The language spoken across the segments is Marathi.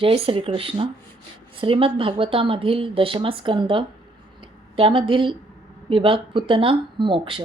जय श्रीकृष्ण. श्रीमद भागवतामधील दशमस्कंद त्यामधील विभाग पुतना मोक्ष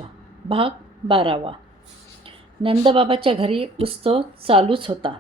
भाग बारावा. नंदबाबाच्या घरी उत्सव चालूच होता.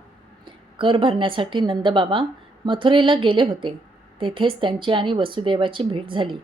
कर भरण्यासाठी नंदबाबा मथुरेला गेले होते. तेथेच त्यांची आणि वसुदेवाची भेट झाली.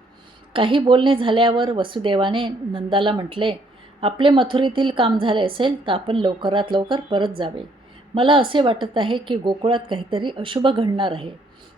काही बोलणे झाल्यावर वसुदेवाने नंदाला म्हटले आपले मथुरेतील काम झाले असेल तर आपण लवकरात लवकर परत जावे. मला असे वाटत आहे की गोकुळात काहीतरी अशुभ घडणार आहे.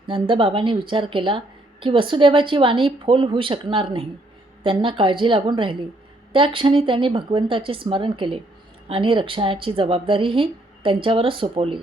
नंदबाबांनी विचार केला की वसुदेवाची वाणी फोल होऊ शकणार नाही. त्यांना काळजी लागून राहिली. त्या क्षणी त्यांनी भगवंताचे स्मरण केले आणि रक्षणाची जबाबदारीही त्यांच्यावरच सोपवली.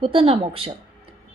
पुतना मोक्ष.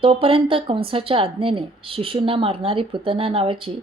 तोपर्यंत कंसाच्या आज्ञेने शिशूंना मारणारी पुतना नावाची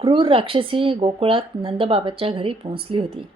क्रूर राक्षसी गोकुळात नंदबाबाच्या घरी पोहोचली होती.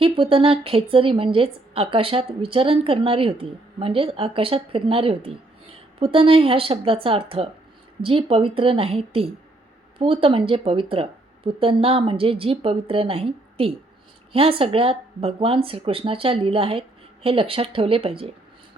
ही पुतना खेचरी म्हणजेच आकाशात विचरण करणारी होती म्हणजेच आकाशात फिरणारी होती. पुतना ह्या शब्दाचा अर्थ जी पवित्र नाही ती. पूत म्हणजे पवित्र पुतना म्हणजे जी पवित्र नाही ती. ह्या सगळ्यात भगवान श्रीकृष्णाच्या लीला आहेत हे लक्षात ठेवले पाहिजे.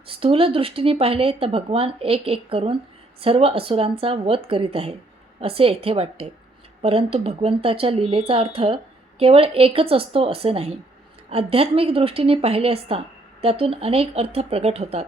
स्थूल दृष्टीने पाहिले तर भगवान एक एक करून सर्व असुरांचा वध करीत आहे असे येथे वाटते. परंतु भगवंताच्या लीलेचा अर्थ केवळ एकच असतो असं नाही. आध्यात्मिक दृष्टीने पाहिले असता त्यातून अनेक अर्थ प्रगट होतात.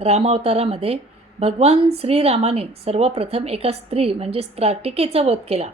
रामावतारामध्ये भगवान श्रीरामाने सर्वप्रथम एका स्त्री म्हणजे स्त्राटिकेचा वध केला.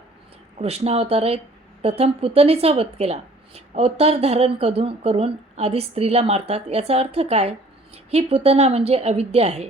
कृष्णावतारात प्रथम पुतनेचा वध केला. अवतार धारण कधून करून आधी स्त्रीला मारतात याचा अर्थ काय? ही पुतना म्हणजे अविद्या आहे.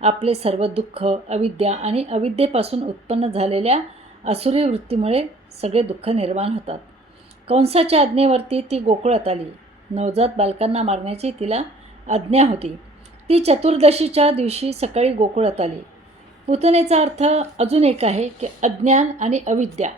आपले सर्व दुःख अविद्या आणि अविद्येपासून उत्पन्न झालेल्या असुरी वृत्तीमुळे सगळे दुःख निर्माण होतात. कंसाच्या आज्ञेवरती ती गोकुळात आली. नवजात बालकांना मारण्याची तिला आज्ञा होती. ती चतुर्दशीच्या दिवशी सकाळी गोकुळात आली. पुतनेचा अर्थ अजून एक आहे की अज्ञान आणि अविद्या.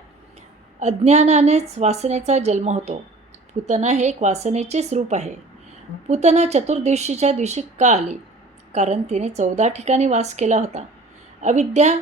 अज्ञानानेच वासनेचा जन्म होतो. पुतना हे एक वासनेचेच रूप आहे. पुतना चतुर्दिवशीच्या दिवशी का आली? कारण तिने चौदा ठिकाणी वास केला होता. अविद्या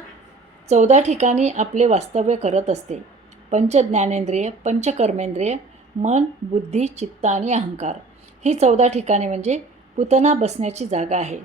चौदा ठिकाणी आपले वास्तव्य करत असते. पंचज्ञानेंद्रिय पंचकर्मेंद्रिय मन बुद्धी चित्त आणि अहंकार. ही चौदा ठिकाणे म्हणजे पुतना बसण्याची जागा आहे.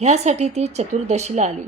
ह्यासाठी ती चतुर्दशीला आली.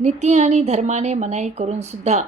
नीती आणि धर्माने मनाई करूनसुद्धा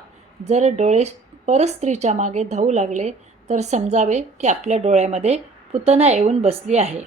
जर डोळे परस्त्रीच्या मागे धावू लागले तर समजावे की आपल्या डोळ्यामध्ये पुतना येऊन बसली आहे.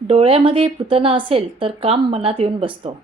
डोळ्यामध्ये पुतना असेल तर काम मनात येऊन बसतो.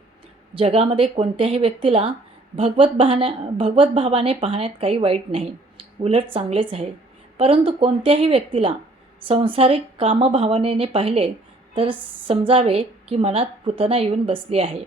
जगामध्ये कोणत्याही व्यक्तीला भगवत भावना भगवत भावाने पाहण्यात काही वाईट नाही. उलट चांगलेच आहे. परंतु कोणत्याही व्यक्तीला संसारिक कामभावनेने पाहिले तर समजावे की मनात पुतना येऊन बसली आहे.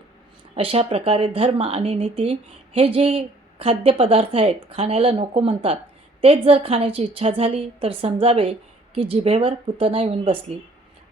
अशा प्रकारे धर्म आणि नीती हे जे खाद्यपदार्थ आहेत खाण्याला नको म्हणतात तेच जर खाण्याची इच्छा झाली तर समजावे की जिभेवर पुतना येऊन बसली.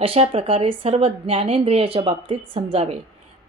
अशा प्रकारे सर्व ज्ञानेंद्रियाच्या बाबतीत समजावे.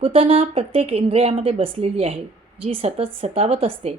पुतना प्रत्येक इंद्रियामध्ये बसलेली आहे. जी सतत सतावत असते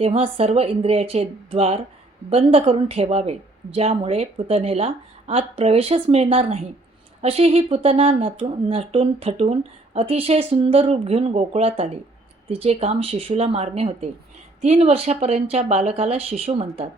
तेव्हा सर्व इंद्रियाचे द्वार बंद करून ठेवावे ज्यामुळे पुतनेला आत प्रवेशच मिळणार नाही. अशी ही पुतना नटून नटून थटून अतिशय सुंदर रूप घेऊन गोकुळात आली. तिचे काम शिशूला मारणे होते. तीन वर्षापर्यंतच्या बालकाला शिशू म्हणतात.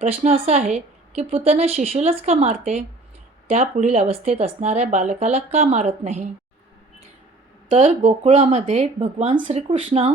प्रश्न असा आहे की पुतना शिशूलाच का मारते? त्या पुढील अवस्थेत असणाऱ्या बालकाला का मारत नाही? तर गोकुळामध्ये भगवान श्रीकृष्ण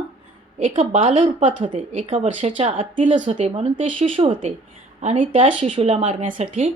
एका बालरूपात होते एका वर्षाच्या आतीलच होते म्हणून ते शिशू होते. आणि त्या शिशूला मारण्यासाठी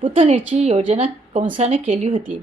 पुतणेची योजना कंसाने केली होती.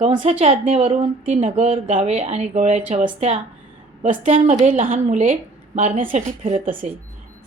कंसाच्या आज्ञेवरून ती नगर गावे आणि गवळ्याच्या वस्त्या वस्त्यांमध्ये लहान मुले मारण्यासाठी फिरत असे.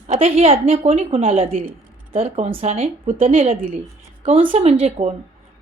आता ही आज्ञा कोणी कुणाला दिली? तर कंसाने पुतनेला दिली. कंस म्हणजे कोण?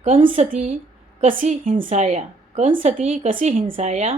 कंसती कसी हिंसाया? कंसती कसी हिंसाया?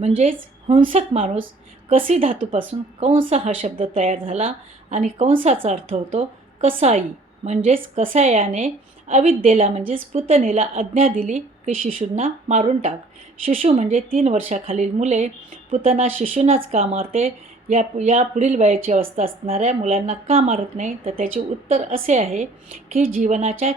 म्हणजेच हिंसक माणूस कसी धातूपासून कंस हा शब्द तयार झाला आणि कंसाचा अर्थ होतो कसाई. म्हणजेच कसायाने अविद्येला म्हणजेच पुतनेला आज्ञा दिली की शिशूंना मारून टाक. शिशू म्हणजे तीन वर्षाखालील मुले. पुतना शिशूंनाच का मारते? या या पुढील वयाची अवस्था असणाऱ्या मुलांना का मारत नाही? तर त्याचे उत्तर असे आहे की जीवनाच्या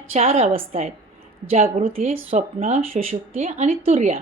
चार अवस्था आहेत. जागृती स्वप्न सुषुप्ती आणि तुर्या.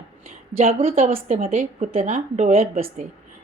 जागृत अवस्थेमध्ये पुतना डोळ्यात बसते.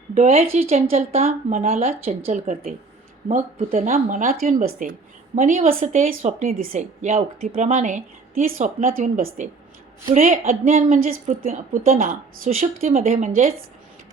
डोळ्याची चंचलता मनाला चंचल करते. मग पुतना मनात येऊन बसते. मनी वसते स्वप्नी दिसे. या उक्तीप्रमाणे ती स्वप्नात येऊन बसते. पुढे अज्ञान म्हणजेच पुत पुतना सुषुप्तीमध्ये म्हणजेच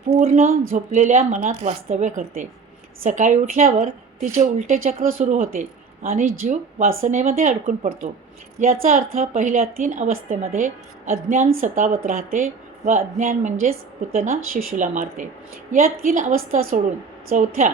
पूर्ण झोपलेल्या मनात वास्तव्य करते. सकाळी उठल्यावर तिचे उलटे चक्र सुरू होते आणि जीव वासनेमध्ये अडकून पडतो. याचा अर्थ पहिल्या तीन अवस्थेमध्ये अज्ञान सतावत राहते व अज्ञान म्हणजेच पुतना शिशूला मारते. या तीन अवस्था सोडून चौथ्या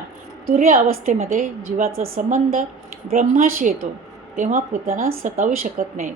तुर्य अवस्थेमध्ये जीवाचा संबंध ब्रह्माशी येतो तेव्हा पुतना सतावू शकत नाही.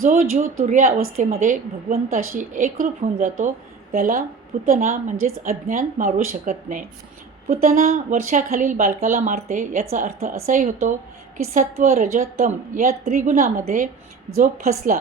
जो जीव तुर्य अवस्थेमध्ये भगवंताशी एकरूप होऊन जातो त्याला पुतना म्हणजेच अज्ञान मारू शकत नाही. पुतना वर्षाखालील बालकाला मारते याचा अर्थ असाही होतो की सत्व रज तम या त्रिगुणामध्ये जो फसला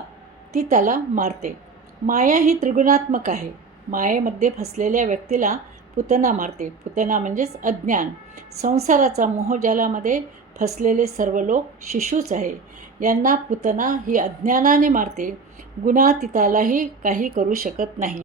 ती त्याला मारते. माया ही त्रिगुणात्मक आहे. मायेमध्ये फसलेल्या व्यक्तीला पुतना मारते. पुतना म्हणजेच अज्ञान. संसाराचा मोहजालामध्ये फसलेले सर्व लोक शिशूच आहे. यांना पुतना ही अज्ञानाने मारते. गुणातीतालाही काही करू शकत नाही.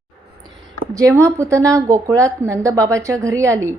जेव्हा पुतना गोकुळात नंदबाबाच्या घरी आली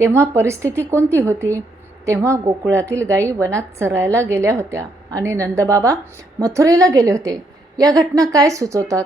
तेव्हा परिस्थिती कोणती होती? तेव्हा गोकुळातील गायी वनात चरायला गेल्या होत्या आणि नंदबाबा मथुरेला गेले होते. या घटना काय सुचवतात?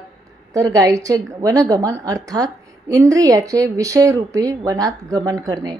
तर गायीचे वनगमन अर्थात इंद्रियाचे विषयरूपी वनात गमन करणे.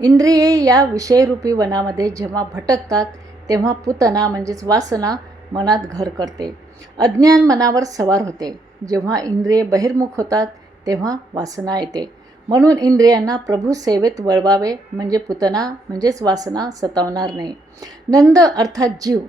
इंद्रिये या विषयरूपी वनामध्ये जेव्हा भटकतात तेव्हा पुतना म्हणजेच वासना मनात घर करते. अज्ञान मनावर सवार होते. जेव्हा इंद्रिये बहिर्मुख होतात तेव्हा वासना येते. म्हणून इंद्रियांना प्रभू सेवेत वळवावे म्हणजे पुतना म्हणजेच वासना सतावणार नाही. नंद अर्थात जीव.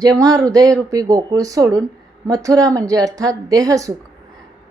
जेव्हा हृदयरूपी गोकुळ सोडून मथुरा म्हणजे अर्थात देहसुख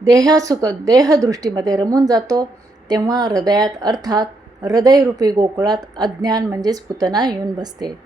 देहसुख देहदृष्टीमध्ये रमून जातो तेव्हा हृदयात अर्थात हृदयरूपी गोकुळात अज्ञान म्हणजेच पुतना येऊन बसते.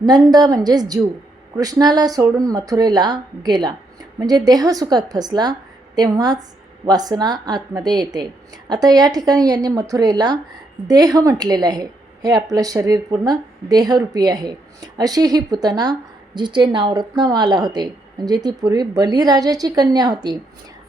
नंद म्हणजेच जीव. कृष्णाला सोडून मथुरेला गेला. म्हणजे देहसुखात फसला तेव्हाच वासना आतमध्ये येते. आता या ठिकाणी यांनी मथुरेला देह म्हटलेलं आहे. हे आपलं शरीर पूर्ण देहरूपी आहे. अशी ही पुतना जिचे नाव रत्नमाला होते. म्हणजे ती पूर्वी बलिराजाची कन्या होती.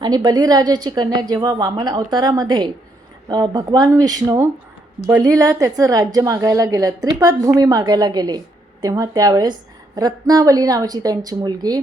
आणि बलिराजाची कन्या जेव्हा वामन अवतारामध्ये भगवान विष्णू बलीला त्याचं राज्य मागायला गेलं त्रिपदभूमी मागायला गेले तेव्हा त्यावेळेस रत्नावली नावाची त्यांची मुलगी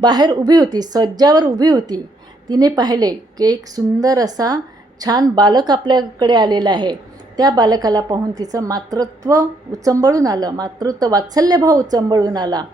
बाहेर उभी होती सज्जावर उभी होती. तिने पाहिले की एक सुंदर असा छान बालक आपल्याकडे आलेला आहे. त्या बालकाला पाहून तिचं मातृत्व उचंबळून आलं मातृत्व वात्सल्यभाव उचंबळून आला.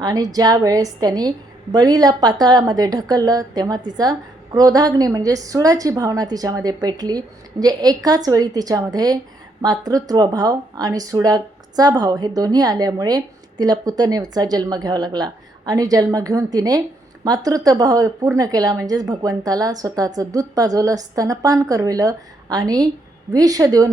आणि ज्या वेळेस त्यांनी बळीला पाताळामध्ये ढकललं तेव्हा तिचा क्रोधाग्नी म्हणजे सुडाची भावना तिच्यामध्ये पेटली. म्हणजे एकाच वेळी तिच्यामध्ये मातृत्वभाव आणि सुडाचा भाव हे दोन्ही आल्यामुळे तिला पुतनेचा जन्म घ्यावा लागला. आणि जन्म घेऊन तिने मातृत्वभाव पूर्ण केला म्हणजेच भगवंताला स्वतःचं दूध पाजवलं स्तनपान करविलं आणि विष देऊन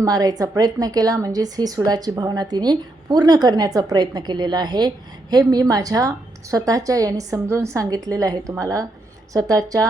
मारायचा प्रयत्न केला. म्हणजेच ही सुडाची भावना तिने पूर्ण करण्याचा प्रयत्न केलेला आहे. हे मी माझ्या स्वतःच्या यांनी समजून सांगितलेलं आहे तुम्हाला. स्वतःच्या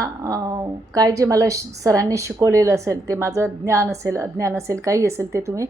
काय जे मला श सरांनी शिकवलेलं असेल ते माझं ज्ञान असेल अज्ञान असेल काही असेल ते तुम्ही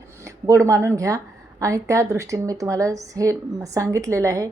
गोड मानून घ्या. आणि त्या दृष्टीने मी तुम्हाला हे सांगितलेलं आहे.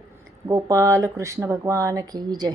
गोपाल कृष्ण भगवान की जय.